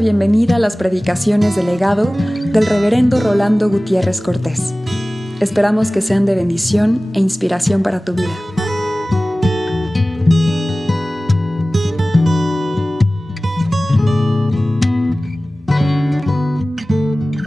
bienvenida a las predicaciones del legado del reverendo Rolando Gutiérrez Cortés. Esperamos que sean de bendición e inspiración para tu vida.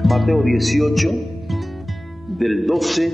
Mateo 18, del 12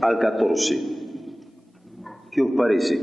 al 14. ¿Qué os parece?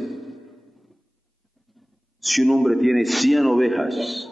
Si un hombre tiene 100 ovejas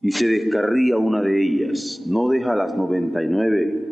y se descarría una de ellas, no deja las 99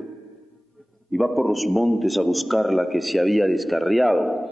y va por los montes a buscar la que se había descarriado.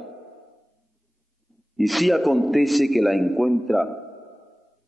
Y si acontece que la encuentra,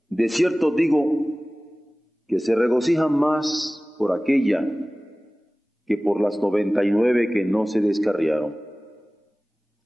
de cierto digo que se regocijan más por aquella que por las 99 que no se descarriaron.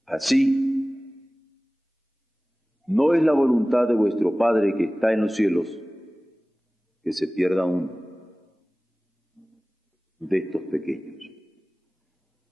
Así, no es la voluntad de vuestro Padre que está en los cielos que se pierda uno de estos pequeños.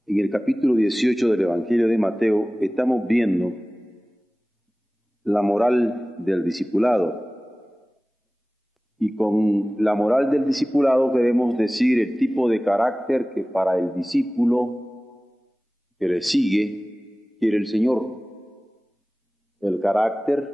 En el capítulo 18 del Evangelio de Mateo estamos viendo la moral del discipulado. Y con la moral del discipulado queremos decir el tipo de carácter que para el discípulo que le sigue quiere el Señor. El carácter,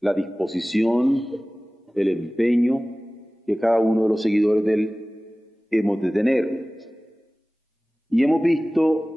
la disposición, el empeño que cada uno de los seguidores de él hemos de tener. Y hemos visto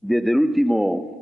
desde el último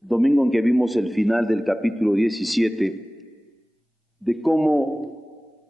domingo en que vimos el final del capítulo 17, de cómo,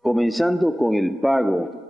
comenzando con el pago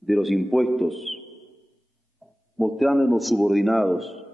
de los impuestos, mostrándonos subordinados,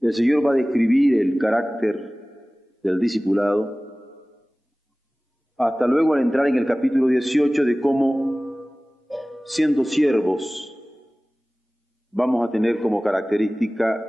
el Señor va a describir el carácter del discipulado, hasta luego al entrar en el capítulo 18 de cómo, siendo siervos, vamos a tener como característica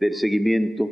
del seguimiento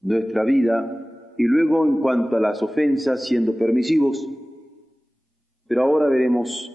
nuestra vida, y luego en cuanto a las ofensas, siendo permisivos, pero ahora veremos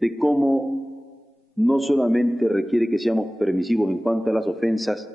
de cómo no solamente requiere que seamos permisivos en cuanto a las ofensas,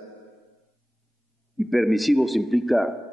y permisivos implica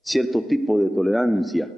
cierto tipo de tolerancia.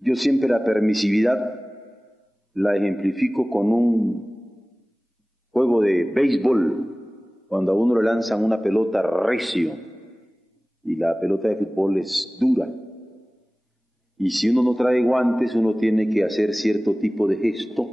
Yo siempre la permisividad la ejemplifico con un juego de béisbol, cuando a uno le lanzan una pelota recio y la pelota de fútbol es dura. Y si uno no trae guantes, uno tiene que hacer cierto tipo de gesto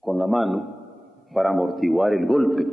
con la mano para amortiguar el golpe.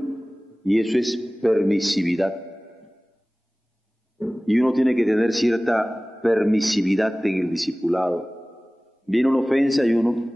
Y eso es permisividad. Y uno tiene que tener cierta permisividad en el discipulado. Viene una ofensa y uno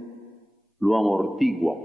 lo amortigua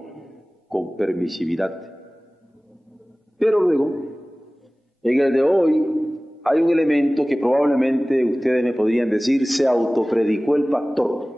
con permisividad. Pero luego, en el de hoy, hay un elemento que probablemente ustedes me podrían decir se autopredicó el pastor.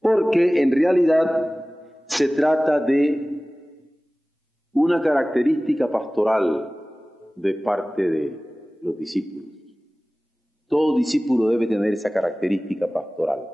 Porque en realidad se trata de una característica pastoral de parte de los discípulos. Todo discípulo debe tener esa característica pastoral.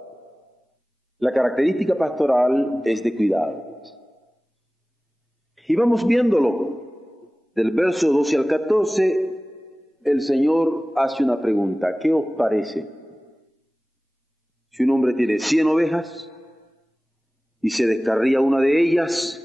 La característica pastoral es de cuidado. Y vamos viéndolo. Del verso 12 al 14, el Señor hace una pregunta. ¿Qué os parece? Si un hombre tiene 100 ovejas y se descarría una de ellas,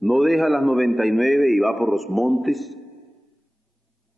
no deja las 99 y va por los montes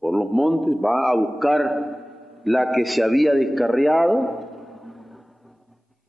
por los montes, va a buscar la que se había descarriado.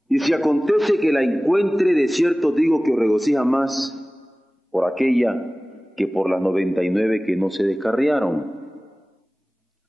Y si acontece que la encuentre, de cierto digo que os regocija más por aquella que por las 99 que no se descarriaron.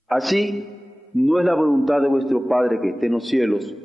Así, no es la voluntad de vuestro Padre que esté en los cielos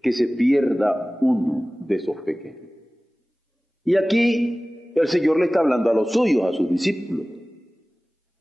que se pierda uno de esos pequeños. Y aquí el Señor le está hablando a los suyos, a sus discípulos.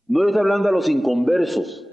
No le está hablando a los inconversos,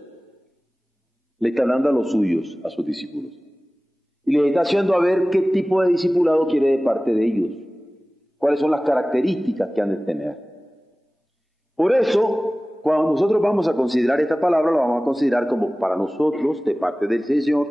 le está hablando a los suyos, a sus discípulos. Y le está haciendo a ver qué tipo de discipulado quiere de parte de ellos, cuáles son las características que han de tener. Por eso, cuando nosotros vamos a considerar esta palabra, la vamos a considerar como para nosotros, de parte del Señor,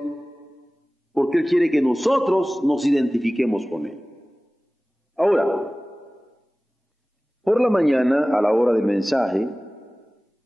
porque Él quiere que nosotros nos identifiquemos con Él. Ahora, por la mañana, a la hora del mensaje,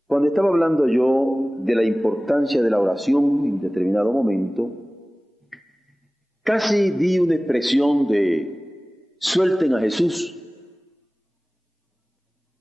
Cuando estaba hablando yo de la importancia de la oración en determinado momento, casi di una expresión de suelten a Jesús,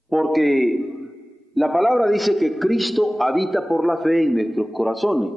porque la palabra dice que Cristo habita por la fe en nuestros corazones.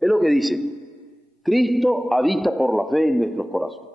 Es lo que dice. Cristo habita por la fe en nuestros corazones.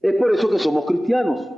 Es por eso que somos cristianos,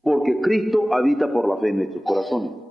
porque Cristo habita por la fe en nuestros corazones.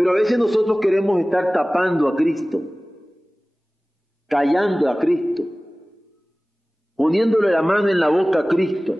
Pero a veces nosotros queremos estar tapando a Cristo, callando a Cristo, poniéndole la mano en la boca a Cristo,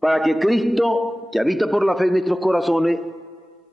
para que Cristo, que habita por la fe en nuestros corazones,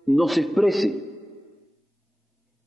nos exprese.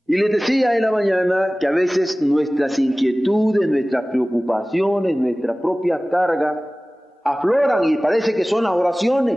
Y les decía en la mañana que a veces nuestras inquietudes, nuestras preocupaciones, nuestra propia carga afloran y parece que son las oraciones.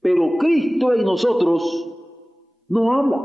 Pero Cristo en nosotros no habla.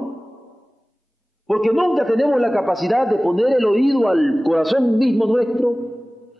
Porque nunca tenemos la capacidad de poner el oído al corazón mismo nuestro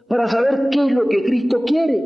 para saber qué es lo que Cristo quiere.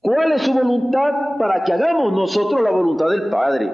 ¿Cuál es su voluntad para que hagamos nosotros la voluntad del Padre?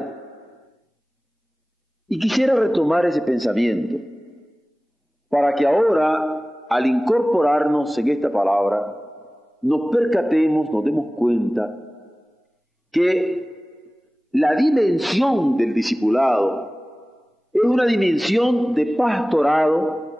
Y quisiera retomar ese pensamiento para que ahora, al incorporarnos en esta palabra, nos percatemos, nos demos cuenta que la dimensión del discipulado es una dimensión de pastorado,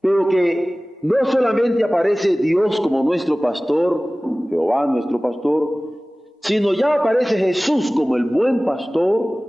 pero que no solamente aparece Dios como nuestro pastor, Jehová nuestro pastor, sino ya aparece Jesús como el buen pastor,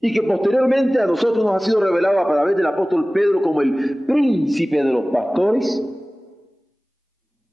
y que posteriormente a nosotros nos ha sido revelado a través del apóstol Pedro como el príncipe de los pastores,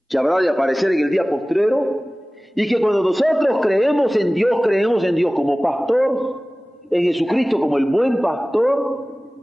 que habrá de aparecer en el día postrero, y que cuando nosotros creemos en Dios, creemos en Dios como pastor, en Jesucristo como el buen pastor,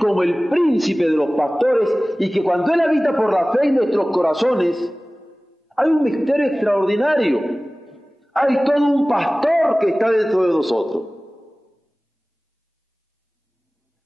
como el príncipe de los pastores, y que cuando Él habita por la fe en nuestros corazones, hay un misterio extraordinario. Hay todo un pastor que está dentro de nosotros.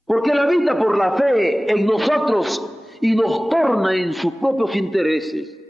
Porque Él habita por la fe en nosotros y nos torna en sus propios intereses.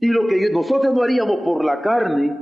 Y lo que nosotros no haríamos por la carne,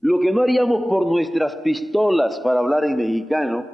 lo que no haríamos por nuestras pistolas, para hablar en mexicano,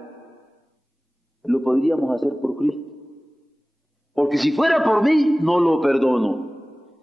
lo podríamos hacer por Cristo. Porque si fuera por mí, no lo perdono.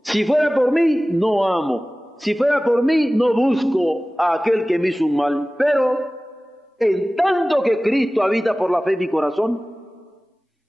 Si fuera por mí, no amo. Si fuera por mí, no busco a aquel que me hizo un mal. Pero, en tanto que Cristo habita por la fe en mi corazón,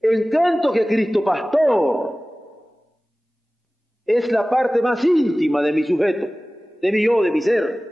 en tanto que Cristo pastor es la parte más íntima de mi sujeto, de mi yo, de mi ser.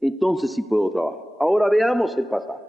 Entonces sí puedo trabajar. Ahora veamos el pasaje.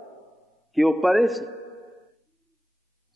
¿Qué os parece?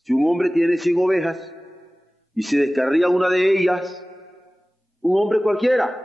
Si un hombre tiene 100 ovejas y se descarría una de ellas, un hombre cualquiera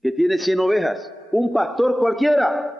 que tiene 100 ovejas, un pastor cualquiera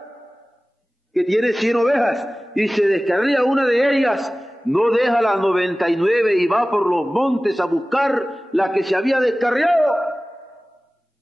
que tiene 100 ovejas y se descarría una de ellas, no deja las 99 y va por los montes a buscar la que se había descarriado.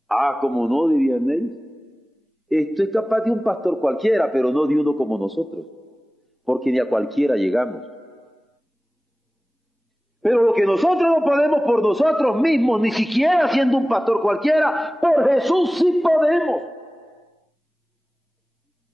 Ah, como no, dirían ellos. Esto es capaz de un pastor cualquiera, pero no de uno como nosotros, porque ni a cualquiera llegamos. Pero lo que nosotros no podemos por nosotros mismos, ni siquiera siendo un pastor cualquiera, por Jesús sí podemos.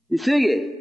Y sigue.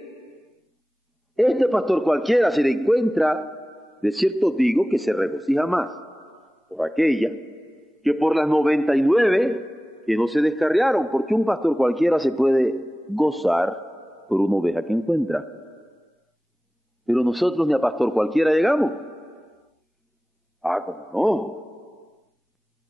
Este pastor cualquiera se le encuentra de cierto digo que se regocija más por aquella que por las 99 que no se descarriaron, porque un pastor cualquiera se puede gozar por una oveja que encuentra. Pero nosotros ni a pastor cualquiera llegamos. Ah, como no.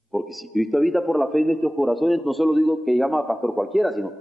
Porque si Cristo habita por la fe en nuestros corazones, no solo digo que llegamos a pastor cualquiera, sino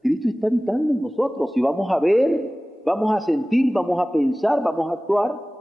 Cristo está habitando en nosotros y vamos a ver, vamos a sentir, vamos a pensar, vamos a actuar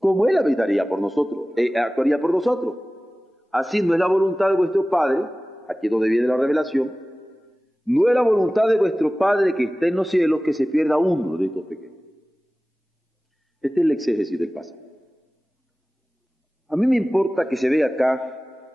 como Él habitaría por nosotros, eh, actuaría por nosotros. Así no es la voluntad de vuestro Padre, aquí es donde viene la revelación, no es la voluntad de vuestro Padre que esté en los cielos que se pierda uno de estos pequeños. Este es el exégesis del pasaje. A mí me importa que se vea acá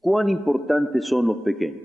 cuán importantes son los pequeños.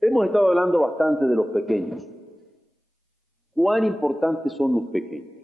Hemos estado hablando bastante de los pequeños. ¿Cuán importantes son los pequeños?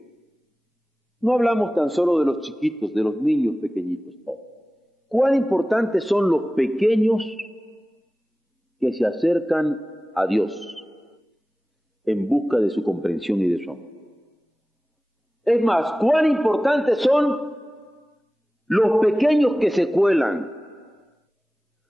No hablamos tan solo de los chiquitos, de los niños pequeñitos. ¿Cuán importantes son los pequeños que se acercan a Dios en busca de su comprensión y de su amor. Es más, cuán importantes son los pequeños que se cuelan,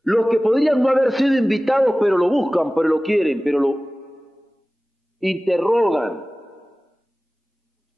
los que podrían no haber sido invitados, pero lo buscan, pero lo quieren, pero lo interrogan.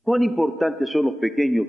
Cuán importantes son los pequeños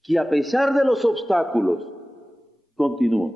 que a pesar de los obstáculos continúan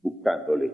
buscándole.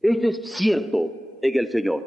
Esto es cierto en el Señor.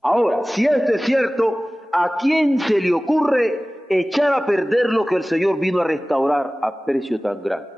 Ahora, si esto es cierto, ¿a quién se le ocurre echar a perder lo que el Señor vino a restaurar a precio tan grande?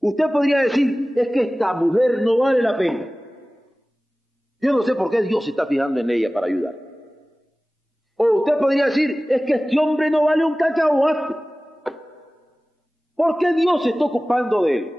Usted podría decir, es que esta mujer no vale la pena. Yo no sé por qué Dios se está fijando en ella para ayudar. O usted podría decir, es que este hombre no vale un cacahuate. ¿Por qué Dios se está ocupando de él?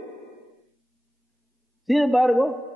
Sin embargo,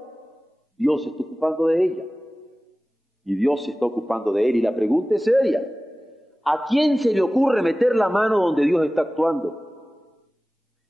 Dios se está ocupando de ella. Y Dios se está ocupando de él. Y la pregunta es seria. ¿A quién se le ocurre meter la mano donde Dios está actuando?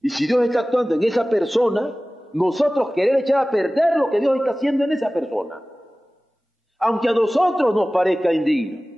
Y si Dios está actuando en esa persona, nosotros querer echar a perder lo que Dios está haciendo en esa persona. Aunque a nosotros nos parezca indigno.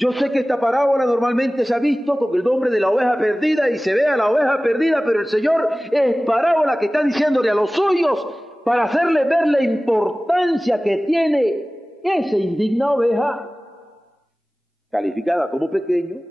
Yo sé que esta parábola normalmente se ha visto con el nombre de la oveja perdida y se ve a la oveja perdida, pero el Señor es parábola que está diciéndole a los suyos para hacerle ver la importancia que tiene esa indigna oveja, calificada como pequeño,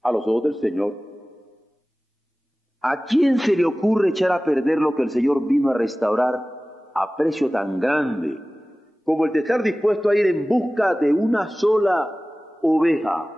a los ojos del Señor. ¿A quién se le ocurre echar a perder lo que el Señor vino a restaurar a precio tan grande como el de estar dispuesto a ir en busca de una sola oveja,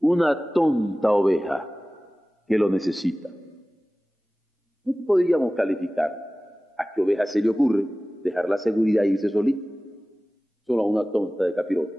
una tonta oveja que lo necesita? ¿No podríamos calificar a qué oveja se le ocurre dejar la seguridad e irse solito? Solo a una tonta de capirote.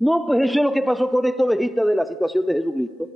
No, pues eso es lo que pasó con esta ovejita de la situación de Jesucristo.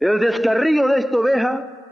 El descarrío de esta oveja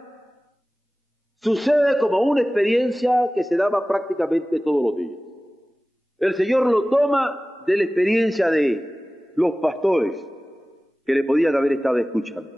sucede como una experiencia que se daba prácticamente todos los días. El Señor lo toma de la experiencia de los pastores que le podían haber estado escuchando.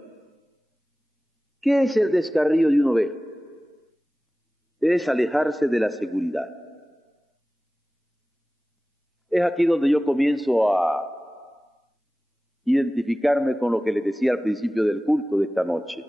¿Qué es el descarrío de una oveja? Es alejarse de la seguridad. Es aquí donde yo comienzo a identificarme con lo que les decía al principio del culto de esta noche.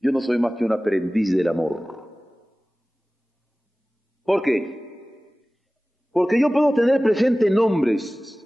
Yo no soy más que un aprendiz del amor. ¿Por qué? Porque yo puedo tener presente nombres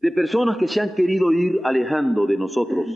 de personas que se han querido ir alejando de nosotros,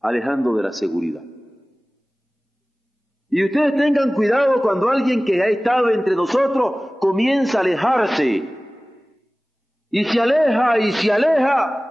alejando de la seguridad. Y ustedes tengan cuidado cuando alguien que ha estado entre nosotros comienza a alejarse y se aleja y se aleja.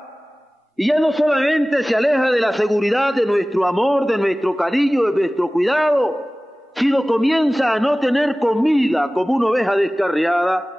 Y ya no solamente se aleja de la seguridad, de nuestro amor, de nuestro cariño, de nuestro cuidado, sino comienza a no tener comida como una oveja descarriada,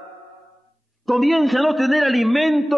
comienza a no tener alimento,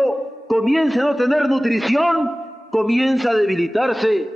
comienza a no tener nutrición, comienza a debilitarse,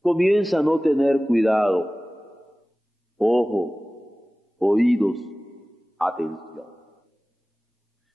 comienza a no tener cuidado. Ojo, oídos, atención.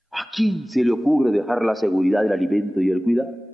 ¿A quién se le ocurre dejar la seguridad del alimento y el cuidado?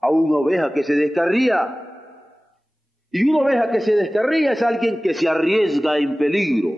A una oveja que se descarría. Y una oveja que se descarría es alguien que se arriesga en peligro.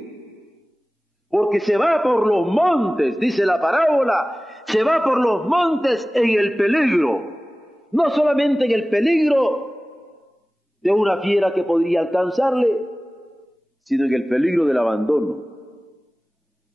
Porque se va por los montes, dice la parábola, se va por los montes en el peligro. No solamente en el peligro de una fiera que podría alcanzarle, sino en el peligro del abandono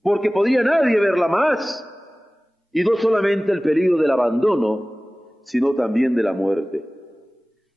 porque podría nadie verla más. Y no solamente el peligro del abandono, sino también de la muerte.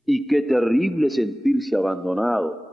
Y qué terrible sentirse abandonado.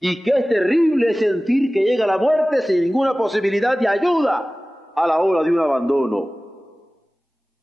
Y qué terrible sentir que llega la muerte sin ninguna posibilidad de ayuda a la hora de un abandono.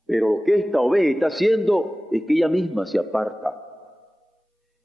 Pero lo que esta oveja está haciendo es que ella misma se aparta.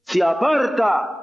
Se aparta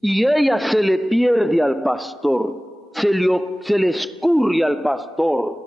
y ella se le pierde al pastor se le, se le escurre al pastor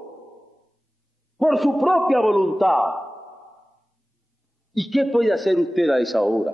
por su propia voluntad. ¿Y qué puede hacer usted a esa hora?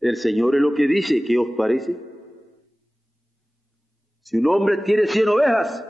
El Señor es lo que dice, ¿qué os parece? Si un hombre tiene cien ovejas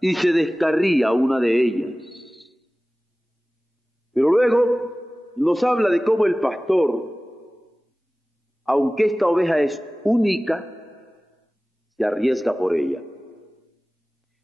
y se descarría una de ellas, pero luego nos habla de cómo el pastor, aunque esta oveja es única, se arriesga por ella.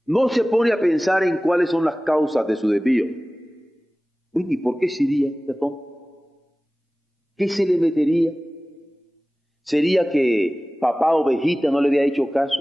No se pone a pensar en cuáles son las causas de su desvío. ¿Y por qué sería este ¿Qué se le metería? ¿Sería que papá ovejita no le había hecho caso?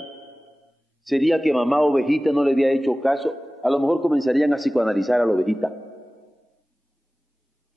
¿Sería que mamá ovejita no le había hecho caso? A lo mejor comenzarían a psicoanalizar a la ovejita.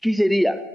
¿Qué sería?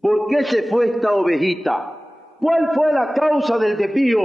¿Por qué se fue esta ovejita? ¿Cuál fue la causa del desvío?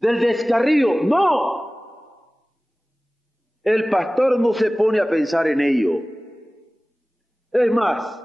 ¿Del descarrío? No. El pastor no se pone a pensar en ello. Es más,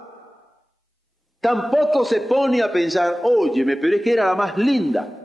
tampoco se pone a pensar, óyeme, pero es que era la más linda.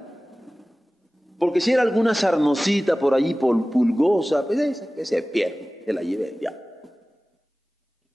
Porque si era alguna sarnocita por allí pulgosa, pues esa que se pierde, que la lleve el diablo.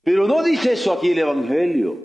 Pero no dice eso aquí el Evangelio.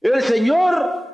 El Señor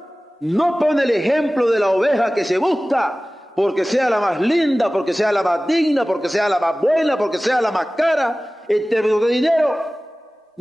no pone el ejemplo de la oveja que se busca porque sea la más linda, porque sea la más digna, porque sea la más buena, porque sea la más cara en términos de dinero,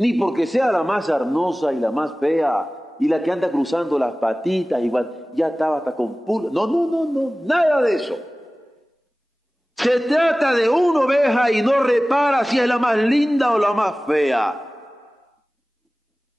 ni porque sea la más arnosa y la más fea y la que anda cruzando las patitas, igual, ya estaba hasta con pulo. No, no, no, no, nada de eso. Se trata de una oveja y no repara si es la más linda o la más fea.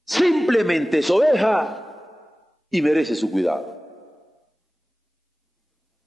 Simplemente es oveja y merece su cuidado.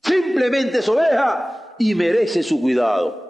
Simplemente es oveja y merece su cuidado.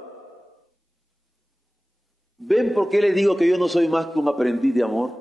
¿Ven por qué le digo que yo no soy más que un aprendiz de amor?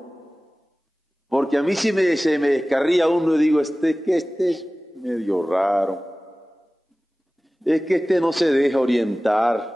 Porque a mí si me, se me descarría uno y digo, este, que este es medio raro. Es que este no se deja orientar.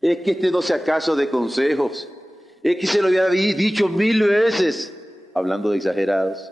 Es que este no se acaso de consejos. Es que se lo había dicho mil veces, hablando de exagerados.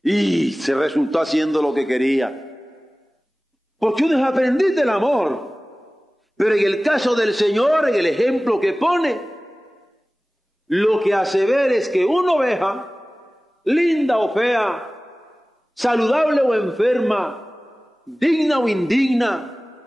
Y se resultó haciendo lo que quería. Porque uno es aprendiz del amor. Pero en el caso del Señor, en el ejemplo que pone, lo que hace ver es que una oveja linda o fea, saludable o enferma, digna o indigna,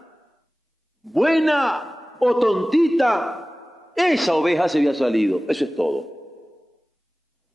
buena o tontita, esa oveja se había salido. Eso es todo.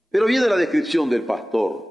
Pero viene la descripción del pastor,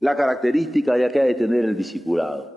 la característica ya que ha de tener el discipulado.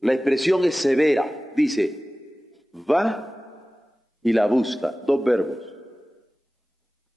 La expresión es severa, dice, va y la busca, dos verbos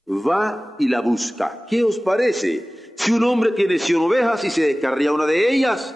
va y la busca. ¿Qué os parece? Si un hombre tiene cien ovejas y se descarría una de ellas,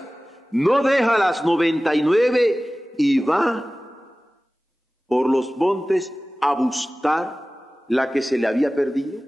no deja las noventa y nueve y va por los montes a buscar la que se le había perdido.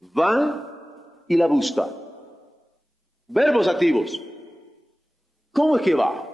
Va y la busca. Verbos activos. ¿Cómo es que va?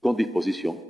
Con disposición.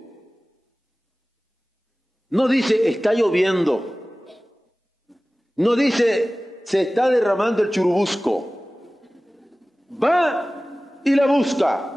No dice, está lloviendo, no dice, se está derramando el churubusco. Va y la busca.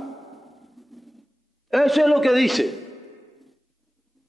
Eso es lo que dice.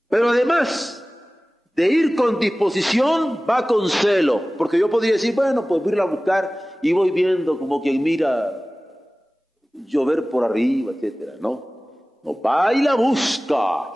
Pero además de ir con disposición, va con celo. Porque yo podría decir, bueno, pues voy a ir a buscar y voy viendo como quien mira llover por arriba, etcétera. No, no, va y la busca.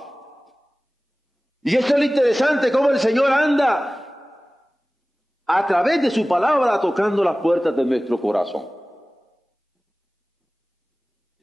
Y esto es lo interesante, cómo el Señor anda a través de su palabra tocando las puertas de nuestro corazón.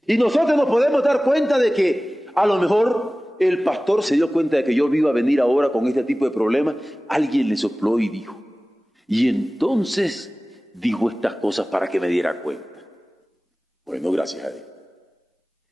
Y nosotros nos podemos dar cuenta de que a lo mejor el pastor se dio cuenta de que yo iba a venir ahora con este tipo de problemas. Alguien le sopló y dijo. Y entonces dijo estas cosas para que me diera cuenta. Bueno, gracias a Dios.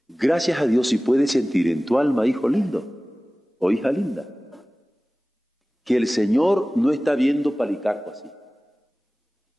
Gracias a Dios si puedes sentir en tu alma, hijo lindo o hija linda, que el Señor no está viendo Palicarpo así,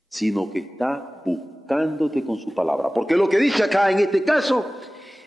sino que está buscándote con su palabra. Porque lo que dice acá en este caso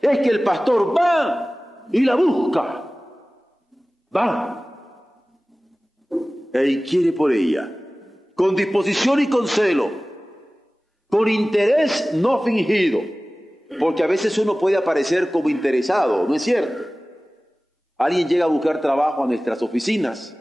es que el pastor va y la busca. Va. Y quiere por ella. Con disposición y con celo. Con interés no fingido. Porque a veces uno puede aparecer como interesado, ¿no es cierto? Alguien llega a buscar trabajo a nuestras oficinas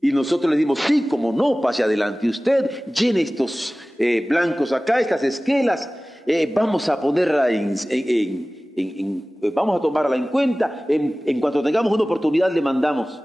y nosotros le dimos, sí, como no, pase adelante usted, llene estos eh, blancos acá, estas esquelas, eh, vamos a ponerla en, eh, vamos a tomarla en cuenta, en, cuanto tengamos una oportunidad le mandamos.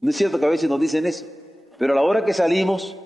No es cierto que a veces nos dicen eso, pero a la hora que salimos,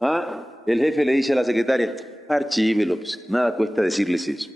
¿Ah? El jefe le dice a la secretaria, archívelo, pues nada cuesta decirles eso.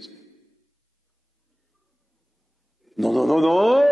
No, no, no, no.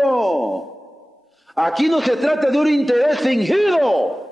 Aquí no se trata de un interés fingido.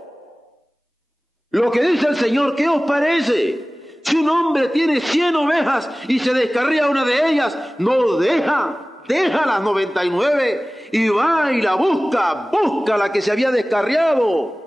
Lo que dice el Señor, ¿qué os parece? Si un hombre tiene cien ovejas y se descarría una de ellas, no deja, deja las noventa y nueve y va y la busca, busca la que se había descarriado.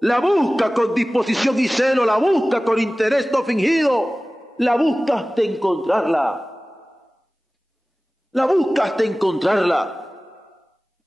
La busca con disposición y celo, la busca con interés no fingido, la busca hasta encontrarla. La busca hasta encontrarla.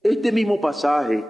Este mismo pasaje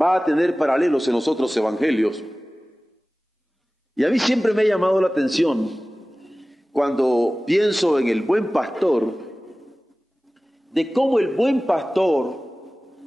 va a tener paralelos en los otros evangelios. Y a mí siempre me ha llamado la atención cuando pienso en el buen pastor, de cómo el buen pastor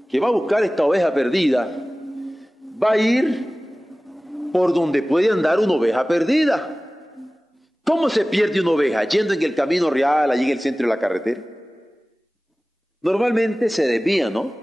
que va a buscar esta oveja perdida, va a ir por donde puede andar una oveja perdida. ¿Cómo se pierde una oveja? Yendo en el camino real, allí en el centro de la carretera. Normalmente se desvía, ¿no?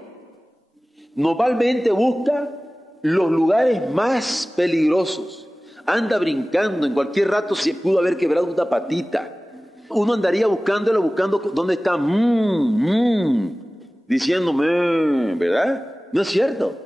Normalmente busca los lugares más peligrosos anda brincando, en cualquier rato se pudo haber quebrado una patita. Uno andaría buscándolo, buscando dónde está, mmm, mmm, diciéndome, ¿verdad? No es cierto.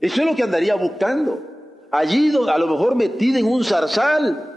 Eso es lo que andaría buscando. Allí, a lo mejor metido en un zarzal.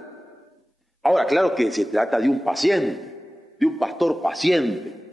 Ahora, claro que se trata de un paciente, de un pastor paciente.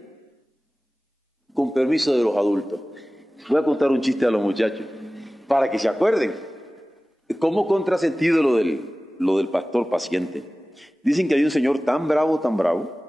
Con permiso de los adultos. Voy a contar un chiste a los muchachos para que se acuerden. ¿Cómo contrasentido lo del, lo del pastor paciente? Dicen que hay un señor tan bravo, tan bravo,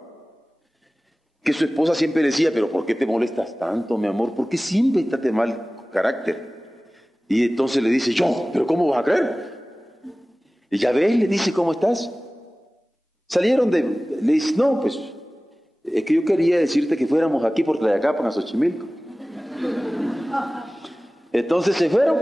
que su esposa siempre decía, pero ¿por qué te molestas tanto, mi amor? ¿Por qué siempre estás de mal carácter? Y entonces le dice, yo, pero ¿cómo vas a creer? Y ya ves, le dice, ¿cómo estás? Salieron de, le dice, no, pues, es que yo quería decirte que fuéramos aquí por Tlayacapan a Xochimilco. Entonces se fueron.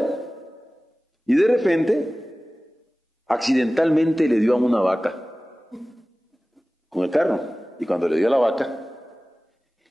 Y de repente, accidentalmente le dio a una vaca con el carro. Y cuando le dio a la vaca,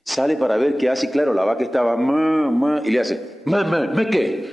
sale para ver qué hace. Y claro, la vaca estaba, ma, y le hace, ma, ma, ¿me qué?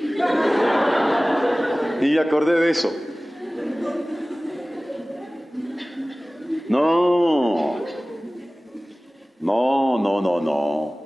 y me acordé de eso. No, no, no, no, no.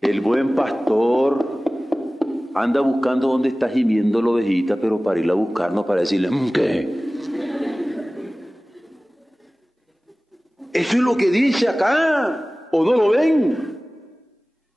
El buen pastor anda buscando dónde está gimiendo la ovejita, pero para irla a buscar, no para decirle, mm, ¿qué? Eso es lo que dice acá, ¿o no lo ven?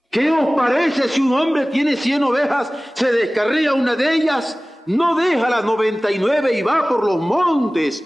¿Qué os parece si un hombre tiene cien ovejas, se descarría una de ellas, no deja las noventa y nueve y va por los montes,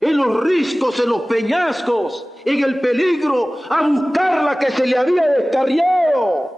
en los riscos, en los peñascos, en el peligro, a buscar la que se le había descarriado?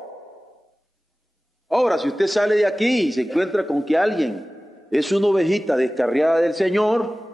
Ahora, si usted sale de aquí y se encuentra con que alguien es una ovejita descarriada del Señor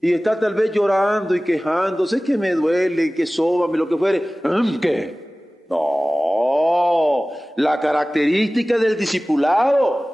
y está tal vez llorando y quejándose, que me duele, que sóbame, lo que fuere, ¿qué? No, la característica del discipulado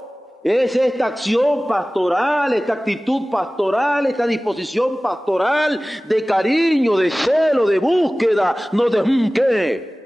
es esta acción pastoral, esta actitud pastoral, esta disposición pastoral de cariño, de celo, de búsqueda, no de ¿qué?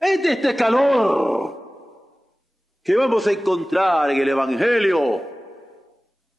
Es de este calor que vamos a encontrar en el Evangelio,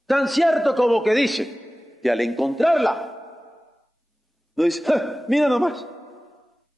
tan cierto como que dice que al encontrarla, no dice, mira nomás,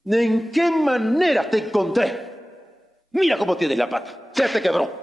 ¿en qué manera te encontré? Mira cómo tienes la pata, se te quebró.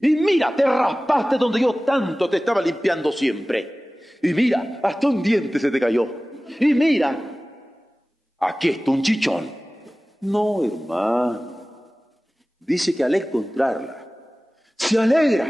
Y mira, te raspaste donde yo tanto te estaba limpiando siempre. Y mira, hasta un diente se te cayó. Y mira, aquí está un chichón. No, hermano. Dice que al encontrarla, se alegra.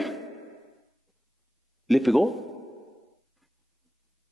¿Le pegó?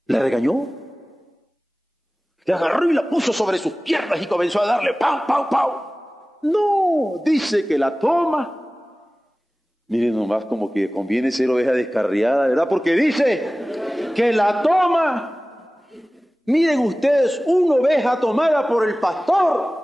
¿La regañó? Le agarró y la puso sobre sus piernas y comenzó a darle pau, pau, pau. No, dice que la toma. Miren nomás como que conviene ser oveja descarriada, ¿verdad? Porque dice que la toma. Miren ustedes, una oveja tomada por el pastor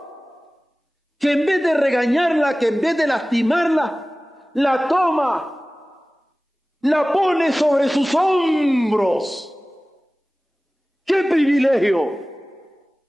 que en vez de regañarla, que en vez de lastimarla, la toma, la pone sobre sus hombros. ¡Qué privilegio!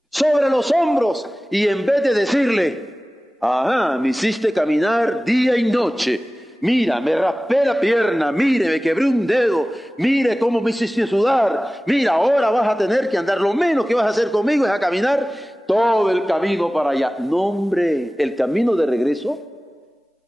Sobre los hombros y en vez de decirle, ajá, me hiciste caminar día y noche, Mira, me raspé la pierna, mire, me quebré un dedo, mire cómo me hiciste sudar, mira, ahora vas a tener que andar, lo menos que vas a hacer conmigo es a caminar todo el camino para allá. No, hombre, el camino de regreso,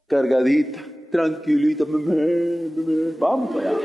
cargadita, tranquilita, vamos para allá.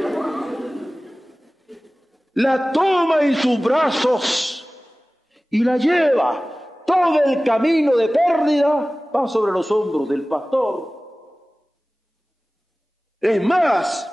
La toma en sus brazos y la lleva. Todo el camino de pérdida va sobre los hombros del pastor. Es más,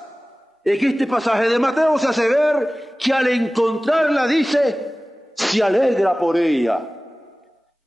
en este pasaje de Mateo se hace ver que al encontrarla dice, se alegra por ella.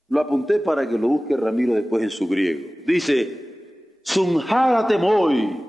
Lo apunté para que lo busque Ramiro después en su griego. Dice, Sunjara temoy.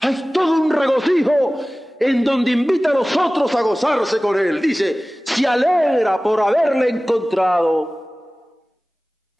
Hay todo un regocijo en donde invita a los otros a gozarse con él. Dice, se alegra por haberle encontrado.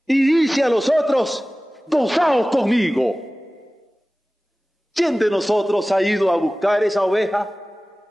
Y dice a los otros, gozaos conmigo. ¿Quién de nosotros ha ido a buscar esa oveja?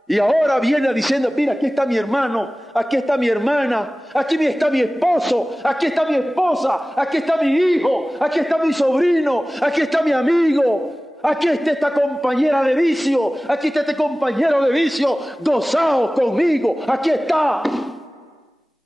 Y ahora viene diciendo, mira, aquí está mi hermano, aquí está mi hermana, aquí está mi esposo, aquí está mi esposa, aquí está mi hijo, aquí está mi sobrino, aquí está mi amigo, aquí está esta compañera de vicio, aquí está este compañero de vicio, gozaos conmigo, aquí está.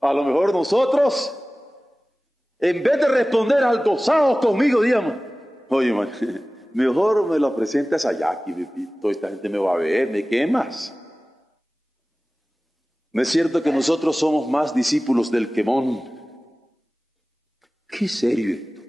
A lo mejor nosotros, en vez de responder al gozaos conmigo, digamos, oye, mejor me lo presentas allá, aquí, toda esta gente me va a ver, me quemas. ¿No es cierto que nosotros somos más discípulos del quemón? ¿Qué serio esto?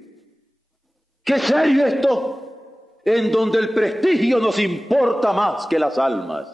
¿Qué serio esto? En donde el prestigio nos importa más que las almas.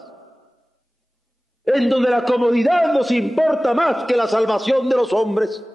En donde la comodidad nos importa más que la salvación de los hombres.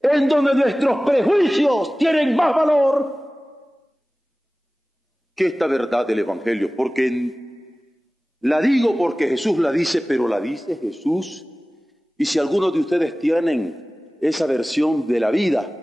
En donde nuestros prejuicios tienen más valor que esta verdad del Evangelio. Porque la digo porque Jesús la dice, pero la dice Jesús. Y si algunos de ustedes tienen esa versión de la vida,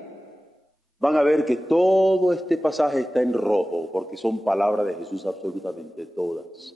van a ver que todo este pasaje está en rojo, porque son palabras de Jesús absolutamente todas.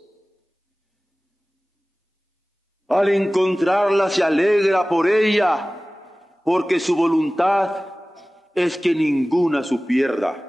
Al encontrarla se alegra por ella, porque su voluntad es que ninguna su pierda.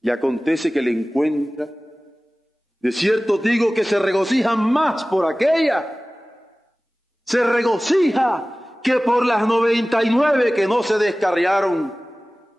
Y acontece que le encuentra de cierto digo que se regocijan más por aquella. Se regocija que por las noventa y nueve que no se descarriaron.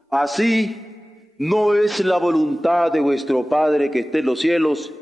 Así no es la voluntad de vuestro Padre que esté en los cielos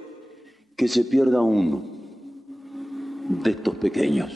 que se pierda uno de estos pequeños.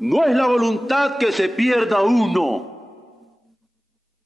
No es la voluntad que se pierda uno.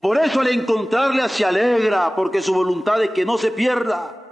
Por eso al encontrarle se alegra, porque su voluntad es que no se pierda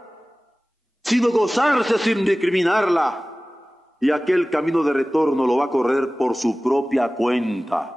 sino gozarse sin discriminarla. Y aquel camino de retorno lo va a correr por su propia cuenta,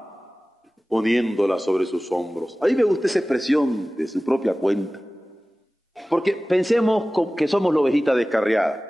poniéndola sobre sus hombros. Ahí me gusta esa expresión de su propia cuenta. Porque pensemos que somos la ovejita descarriada.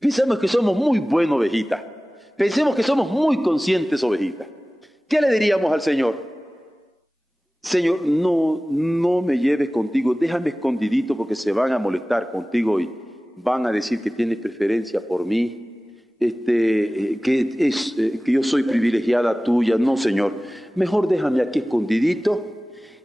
Pensemos que somos muy buena ovejita. Pensemos que somos muy conscientes ovejita. ¿Qué le diríamos al Señor? Señor, no, no me lleves contigo, déjame escondidito porque se van a molestar contigo y, van a decir que tienes preferencia por mí, este, eh, que, es, eh, que yo soy privilegiada tuya. No, Señor, mejor déjame aquí escondidito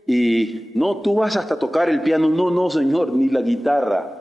y no, tú vas hasta tocar el piano. No, no, Señor, ni la guitarra.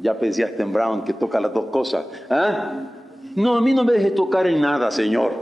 Ya pensaste en Brown que toca las dos cosas. ¿Ah? No, a mí no me dejes tocar en nada, Señor.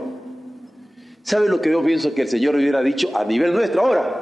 ¿Sabe lo que yo pienso que el Señor hubiera dicho a nivel nuestro ahora?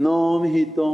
No, mijito.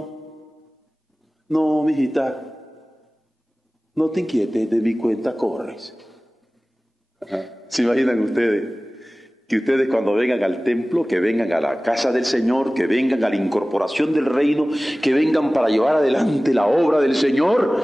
No, mijita. No te inquietes, de mi cuenta corres. ¿Se imaginan ustedes? Que ustedes cuando vengan al templo, que vengan a la casa del Señor, que vengan a la incorporación del reino, que vengan para llevar adelante la obra del Señor,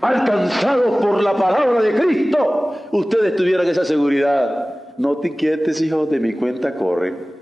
alcanzados por la palabra de Cristo, ustedes tuvieran esa seguridad. No te inquietes, hijo, de mi cuenta corre.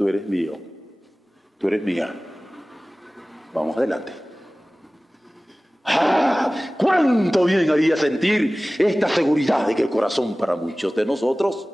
Tú eres mío, tú eres mía. Vamos adelante. ¡Ah! ¿Cuánto bien haría sentir esta seguridad de que el corazón para muchos de nosotros,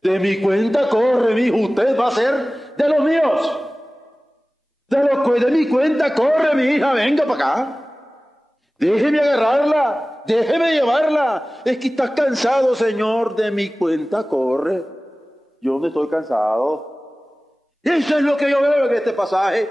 de mi cuenta corre, mi hijo, usted va a ser de los míos. De, los, de mi cuenta corre, mi hija, venga para acá. Déjeme agarrarla, déjeme llevarla. Es que estás cansado, Señor, de mi cuenta corre. Yo no estoy cansado. Eso es lo que yo veo en este pasaje.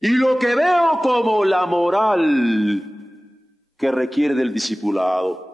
Y lo que veo como la moral que requiere del discipulado.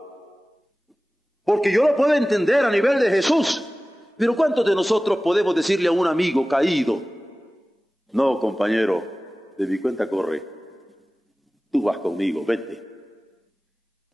Porque yo lo puedo entender a nivel de Jesús, pero ¿cuántos de nosotros podemos decirle a un amigo caído, no, compañero, de mi cuenta corre, tú vas conmigo, vente.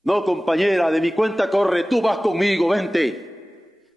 No, compañera, de mi cuenta corre, tú vas conmigo, vente.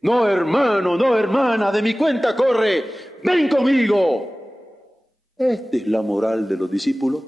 No, hermano, no, hermana, de mi cuenta corre, ven conmigo. Esta es la moral de los discípulos,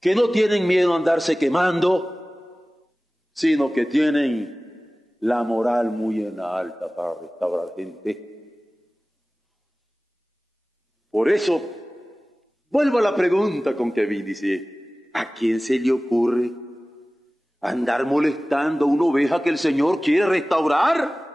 que no tienen miedo a andarse quemando, sino que tienen la moral muy en alta para restaurar gente. Por eso, vuelvo a la pregunta con que vi, dice, ¿a quién se le ocurre andar molestando una oveja que el Señor quiere restaurar?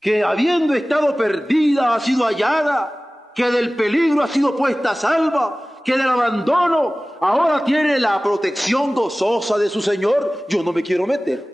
Que habiendo estado perdida ha sido hallada que del peligro ha sido puesta a salva, que del abandono ahora tiene la protección gozosa de su Señor, yo no me quiero meter.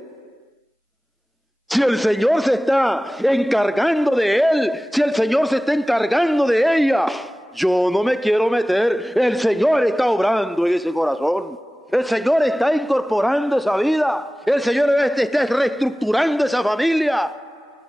Si el Señor se está encargando de él, si el Señor se está encargando de ella, yo no me quiero meter. El Señor está obrando en ese corazón. El Señor está incorporando esa vida. El Señor está reestructurando esa familia.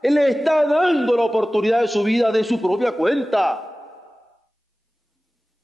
Él le está dando la oportunidad de su vida de su propia cuenta.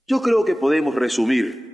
Yo creo que podemos resumir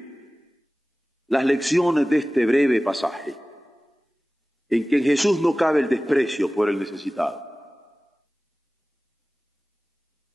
las lecciones de este breve pasaje en que en Jesús no cabe el desprecio por el necesitado.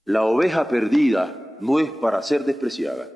La oveja perdida no es para ser despreciada,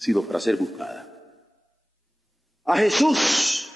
sino para ser buscada. A Jesús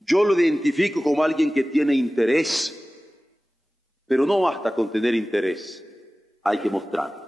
yo lo identifico como alguien que tiene interés, pero no basta con tener interés, hay que mostrarlo.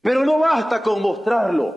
Pero no basta con mostrarlo,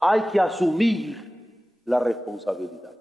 hay que asumir la responsabilidad.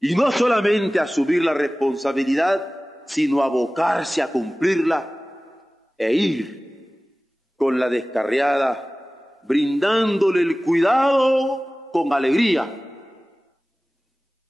Y no solamente asumir la responsabilidad, sino abocarse a cumplirla e ir con la descarriada, brindándole el cuidado con alegría.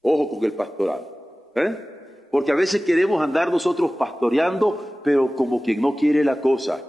Ojo con el pastoral. ¿eh? Porque a veces queremos andar nosotros pastoreando, pero como quien no quiere la cosa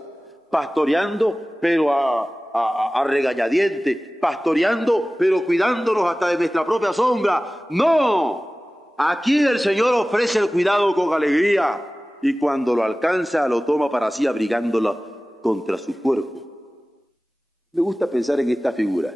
pastoreando, pero a, regañadiente, pastoreando, pero cuidándonos hasta de nuestra propia sombra. No, aquí el Señor ofrece el cuidado con alegría y cuando lo alcanza lo toma para sí abrigándolo contra su cuerpo. Me gusta pensar en esta figura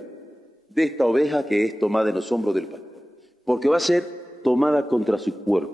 de esta oveja que es tomada en los hombros del pastor, porque va a ser tomada contra su cuerpo.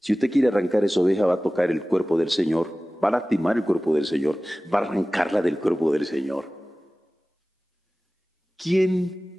Si usted quiere arrancar esa oveja, va a tocar el cuerpo del Señor va a lastimar el cuerpo del Señor, va a arrancarla del cuerpo del Señor. ¿Quién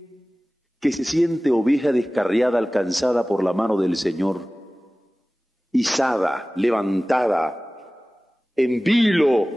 que se siente oveja descarriada alcanzada por la mano del Señor, izada, levantada, en vilo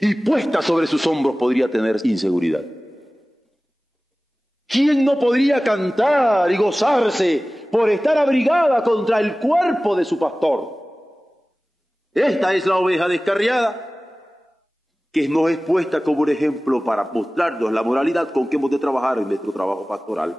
y puesta sobre sus hombros podría tener inseguridad? ¿Quién no podría cantar y gozarse por estar abrigada contra el cuerpo de su pastor? Esta es la oveja descarriada, que nos es puesta como un ejemplo para mostrarnos la moralidad con que hemos de trabajar en nuestro trabajo pastoral.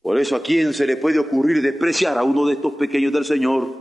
Por eso a quién se le puede ocurrir despreciar a uno de estos pequeños del Señor,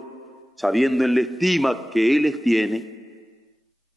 sabiendo en la estima que Él les tiene.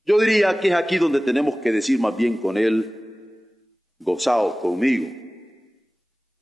Yo diría que es aquí donde tenemos que decir más bien con Él, gozaos conmigo,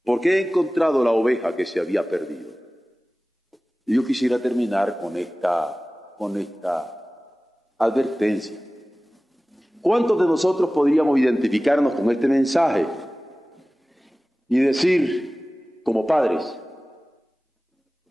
porque he encontrado la oveja que se había perdido. Y yo quisiera terminar con esta con esta advertencia. ¿Cuántos de nosotros podríamos identificarnos con este mensaje y decir, como padres,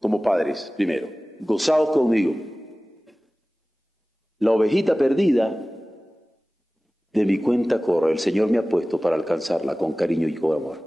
como padres, primero, gozaos conmigo, la ovejita perdida de mi cuenta corre, el Señor me ha puesto para alcanzarla con cariño y con amor.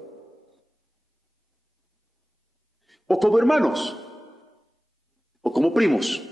O como hermanos, o como primos,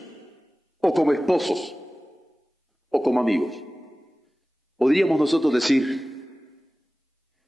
o como esposos, o como amigos. Podríamos nosotros decir,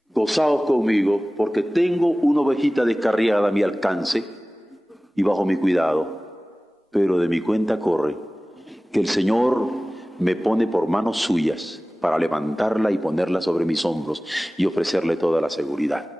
gozaos conmigo porque tengo una ovejita descarriada a mi alcance y bajo mi cuidado, pero de mi cuenta corre que el Señor me pone por manos suyas para levantarla y ponerla sobre mis hombros y ofrecerle toda la seguridad.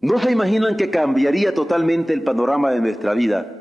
¿No se imaginan que cambiaría totalmente el panorama de nuestra vida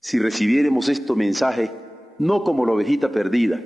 si recibiéramos este mensaje no como la ovejita perdida,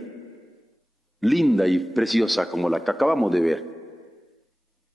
linda y preciosa como la que acabamos de ver,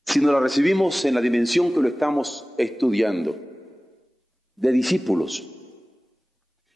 sino la recibimos en la dimensión que lo estamos estudiando, de discípulos.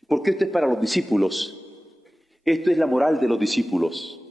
Porque esto es para los discípulos, esto es la moral de los discípulos.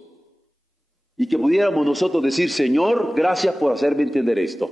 Y que pudiéramos nosotros decir, Señor, gracias por hacerme entender esto.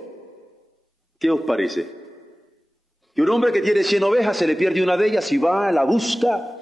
¿Qué os parece? Que un hombre que tiene cien ovejas se le pierde una de ellas y va, la busca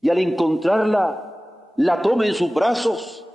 y al encontrarla la toma en sus brazos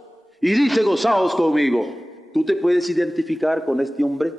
y dice, gozaos conmigo. ¿Tú te puedes identificar con este hombre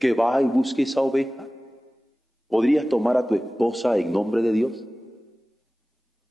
que va y busca esa oveja? ¿Podrías tomar a tu esposa en nombre de Dios?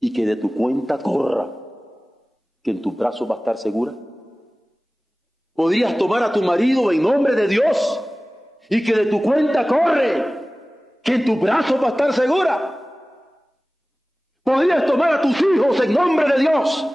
Y que de tu cuenta corra, que en tu brazo va a estar segura. ¿Podrías tomar a tu marido en nombre de Dios? Y que de tu cuenta corre, que en tu brazo va a estar segura. Podrías tomar a tus hijos en nombre de Dios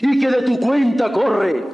y que de tu cuenta corre,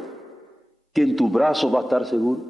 que en tu brazo va a estar seguro.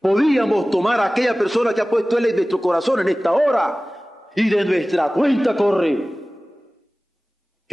Podríamos tomar a aquella persona que ha puesto Él en nuestro corazón en esta hora y de nuestra cuenta corre,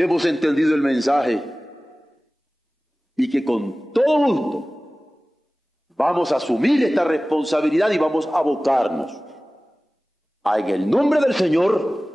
hemos entendido el mensaje y que con todo gusto vamos a asumir esta responsabilidad y vamos a abocarnos a en el nombre del Señor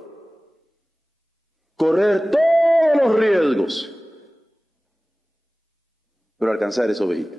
correr todos los riesgos, pero alcanzar esa ovejita.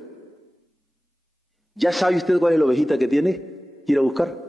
¿Ya sabe usted cuál es la ovejita que tiene? ¿Quiere buscar?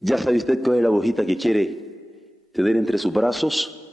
¿Ya sabe usted cuál es la ovejita que quiere tener entre sus brazos?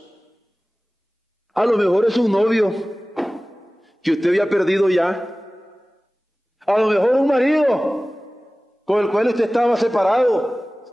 A lo mejor es un novio que usted había perdido ya. A lo mejor un marido con el cual usted estaba separado.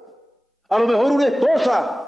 A lo mejor una esposa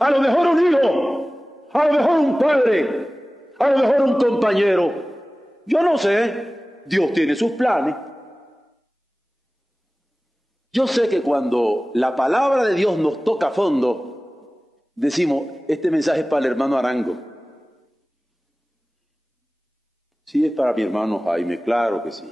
a lo mejor un hijo, a lo mejor un padre, a lo mejor un compañero. Yo no sé, Dios tiene sus planes. Yo sé que cuando la palabra de Dios nos toca a fondo, decimos, este mensaje es para el hermano Arango. Sí, es para mi hermano Jaime, claro que sí.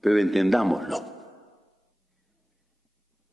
Pero entendámoslo.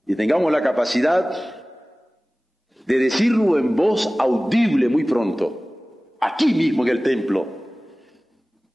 Y tengamos la capacidad de decirlo en voz audible muy pronto, aquí mismo en el templo.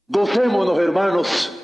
Gocémonos, hermanos,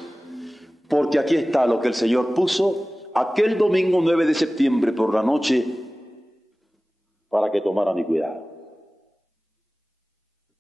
porque aquí está lo que el Señor puso aquel domingo 9 de septiembre por la noche para que tomara mi cuidado.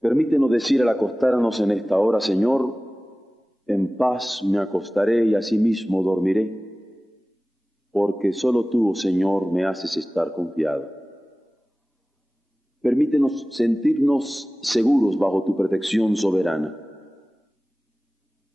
Permítenos decir al acostarnos en esta hora, Señor, en paz me acostaré y asimismo dormiré, porque solo tú, oh Señor, me haces estar confiado. Permítenos sentirnos seguros bajo tu protección soberana,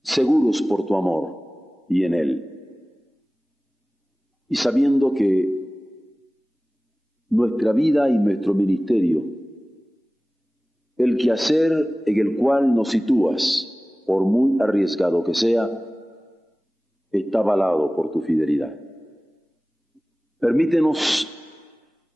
seguros por tu amor y en Él, y sabiendo que nuestra vida y nuestro ministerio, el quehacer en el cual nos sitúas, por muy arriesgado que sea, está avalado por tu fidelidad. Permítenos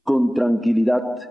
con tranquilidad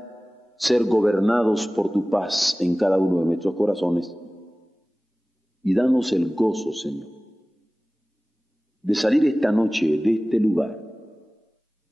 ser gobernados por tu paz en cada uno de nuestros corazones. Y danos el gozo, Señor, de salir esta noche de este lugar,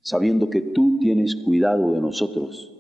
sabiendo que tú tienes cuidado de nosotros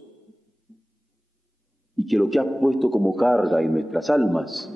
y que lo que has puesto como carga en nuestras almas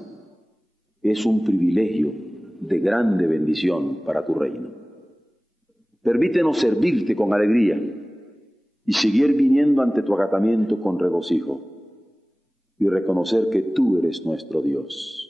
es un privilegio de grande bendición para tu reino. Permítenos servirte con alegría y seguir viniendo ante tu acatamiento con regocijo y reconocer que tú eres nuestro Dios,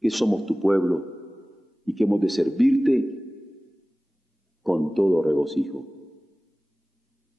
que somos tu pueblo y que hemos de servirte con todo regocijo.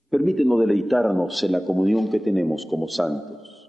Permítenos deleitarnos en la comunión que tenemos como santos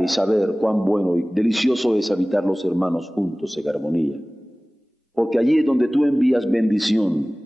y saber cuán bueno y delicioso es habitar los hermanos juntos en armonía, porque allí es donde tú envías bendición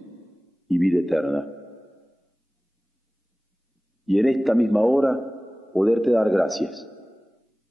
y vida eterna. Y en esta misma hora poderte dar gracias,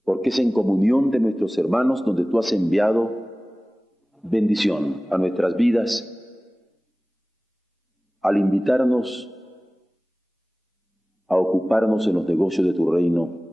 porque es en comunión de nuestros hermanos donde tú has enviado bendición a nuestras vidas al invitarnos a ocuparnos en los negocios de tu reino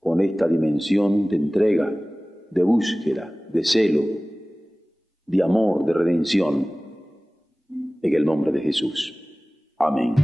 con esta dimensión de entrega, de búsqueda, de celo, de amor, de redención, en el nombre de Jesús. Amén.